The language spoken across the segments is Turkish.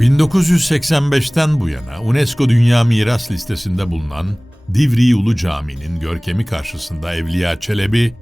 1985'ten bu yana UNESCO Dünya Miras Listesi'nde bulunan Divri Ulu Camii'nin görkemi karşısında Evliya Çelebi,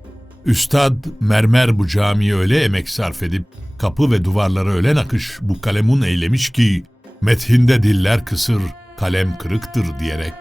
Üstad mermer bu camiye öyle emek sarf edip kapı ve duvarlara öyle nakış bu kalemun eylemiş ki methinde diller kısır, kalem kırıktır diyerek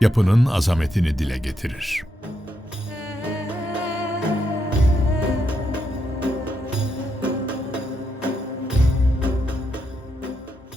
yapının azametini dile getirir.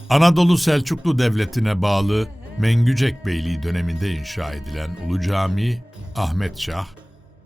Anadolu Selçuklu Devleti'ne bağlı Mengücek Beyliği döneminde inşa edilen Ulu Cami, Ahmet Şah,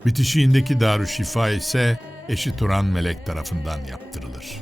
bitişiğindeki Darüşşifa ise eşi Turan Melek tarafından yaptırılır.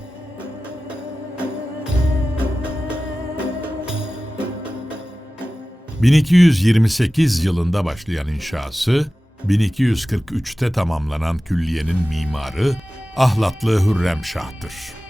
...1228 yılında başlayan inşası, 1243'te tamamlanan külliyenin mimarı Ahlatlı Hürrem Şah'tır.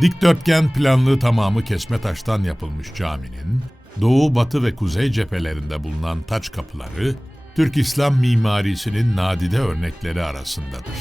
Dikdörtgen planlı tamamı kesme taştan yapılmış caminin, doğu, batı ve kuzey cephelerinde bulunan taç kapıları, Türk İslam mimarisinin nadide örnekleri arasındadır.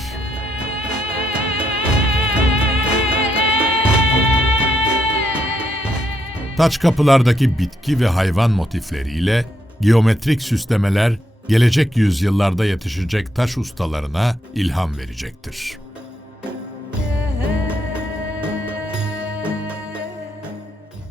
Taç kapılardaki bitki ve hayvan motifleriyle geometrik süslemeler gelecek yüzyıllarda yetişecek taş ustalarına ilham verecektir.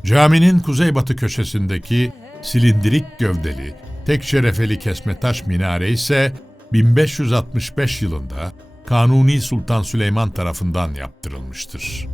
Caminin kuzeybatı köşesindeki silindirik gövdeli, tek şerefeli kesme taş minare ise 1565 yılında Kanuni Sultan Süleyman tarafından yaptırılmıştır.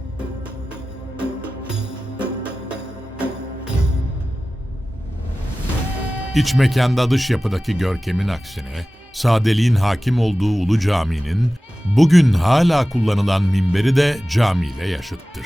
İç mekanda dış yapıdaki görkemin aksine, sadeliğin hakim olduğu Ulu Cami'nin bugün hala kullanılan minberi de camiyle yaşıttır.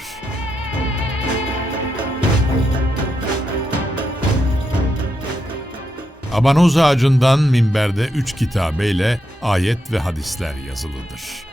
Abanoz ağacından minberde üç kitabeyle ayet ve hadisler yazılıdır.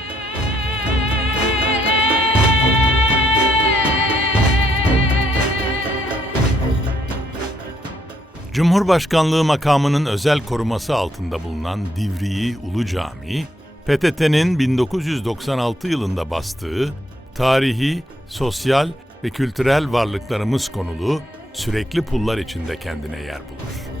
Cumhurbaşkanlığı makamının özel koruması altında bulunan Divriği Ulu Camii, PTT'nin 1996 yılında bastığı tarihi, sosyal ve kültürel varlıklarımız konulu sürekli pullar içinde kendine yer bulur.